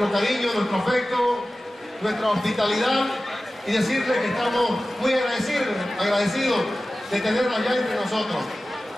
nuestro cariño, nuestro afecto, nuestra hospitalidad y decirle que estamos muy agradecidos, agradecidos de tenerla ya entre nosotros.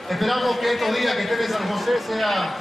Esperamos que estos días que estén en San José sea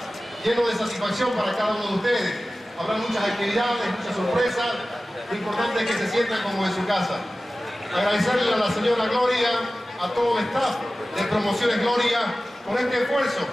lleno de satisfacción para cada uno de ustedes. Habrá muchas actividades, muchas sorpresas. Lo importante es que se sientan como en su casa. Agradecerle a la señora Gloria, a todo el staff de Promociones Gloria, por este esfuerzo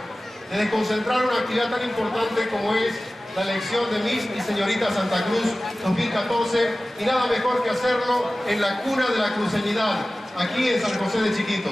de desconcentrar una actividad tan importante como es la elección de Miss y Señorita Santa Cruz 2014 y nada mejor que hacerlo en la cuna de la cruceñidad, aquí en San José de Chiquito.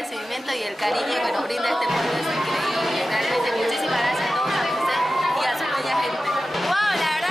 Recibimiento y el cariño que nos brinda este pueblo es increíble. Realmente muchísimas gracias a todos a José y a su bella gente. Wow, la verdad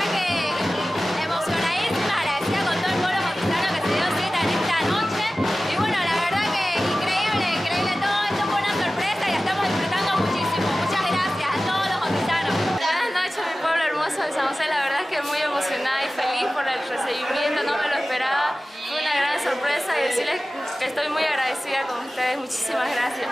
estoy muy agradecida con ustedes. Muchísimas gracias.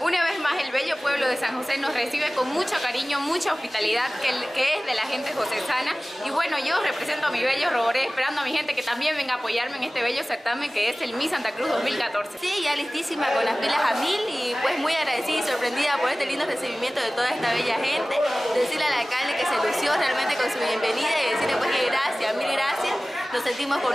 Una vez más, el bello pueblo de San José nos recibe con mucho cariño, mucha hospitalidad, que, que es de la gente josesana. Y bueno, yo represento a mi bello Roboré, esperando a mi gente que también venga a apoyarme en este bello certamen que es el Miss Santa Cruz 2014. Sí, ya listísima con las pilas a mil y pues muy agradecida y sorprendida por este lindo recibimiento de toda esta bella gente. Decirle al alcalde que se lució realmente su bienvenida y decirle pues que gracias, mil gracias. Nos sentimos como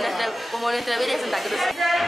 nuestra, como nuestra bella Santa Cruz.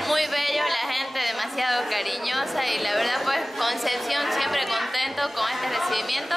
Muy bello, la gente demasiado cariñosa y la verdad pues Concepción siempre contento con este recibimiento.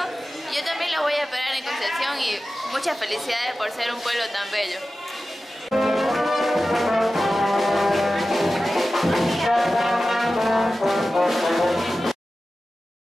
Yo también lo voy a esperar en Concepción y muchas felicidades por ser un pueblo tan bello.